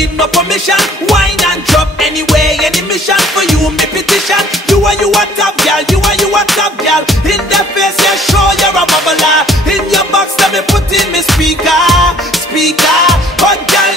need no permission. Wine and drop anyway, any mission for you, me petition. You are you a top girl, you are you a top girl. In the face, yeah, sure you're a bubbler. In your box, let me put in me speaker, speaker. Hot girl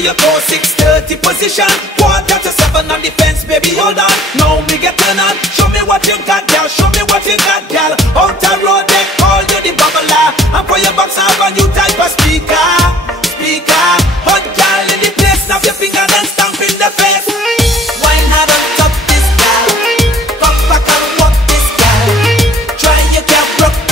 you go 630 position? Quarter to seven on defense, baby, hold on. Now me get turn on. Show me what you got, girl. Show me what you got, girl. Out road, they call you the bubbler And for your box up and you type of speaker.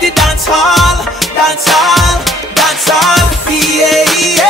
the dance hall, dance hall, dance hall, yeah. yeah.